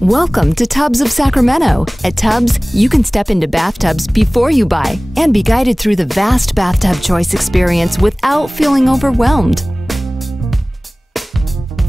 Welcome to Tubz of Sacramento. At Tubz, you can step into bathtubs before you buy and be guided through the vast bathtub choice experience without feeling overwhelmed.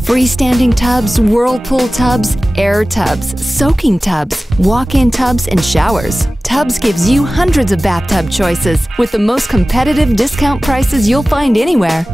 Freestanding tubs, whirlpool tubs, air tubs, soaking tubs, walk-in tubs, and showers. Tubz gives you hundreds of bathtub choices with the most competitive discount prices you'll find anywhere.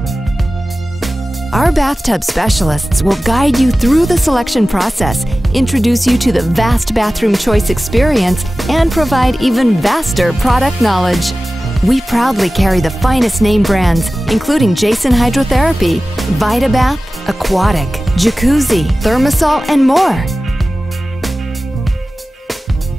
Our bathtub specialists will guide you through the selection process, introduce you to the vast bathroom choice experience, and provide even vaster product knowledge. We proudly carry the finest name brands, including Jason Hydrotherapy, VitaBath, Aquatic, Jacuzzi, ThermaSol, and more.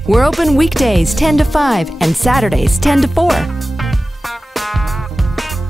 We're open weekdays 10 to 5 and Saturdays 10 to 4.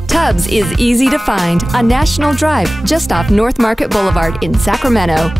Tubz is easy to find on National Drive, just off North Market Boulevard in Sacramento.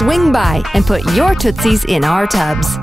Swing by and put your Tootsies in our tubs.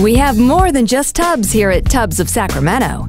We have more than just tubs here at Tubz of Sacramento.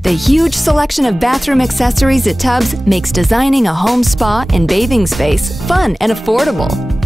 The huge selection of bathroom accessories at Tubz makes designing a home spa and bathing space fun and affordable.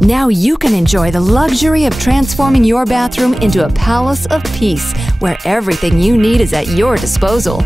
Now you can enjoy the luxury of transforming your bathroom into a palace of peace where everything you need is at your disposal.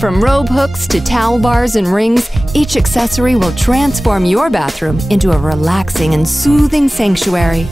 From robe hooks to towel bars and rings, each accessory will transform your bathroom into a relaxing and soothing sanctuary.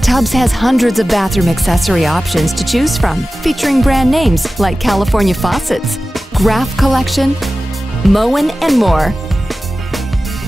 Tubz has hundreds of bathroom accessory options to choose from, featuring brand names like California Faucets, Graff Collection, Moen, and more.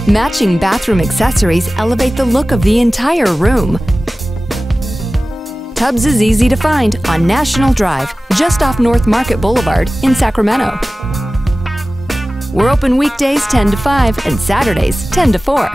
Matching bathroom accessories elevate the look of the entire room. Tubz is easy to find on National Drive, just off North Market Boulevard in Sacramento. We're open weekdays 10 to 5 and Saturdays 10 to 4.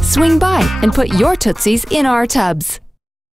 Swing by and put your Tootsies in our tubs.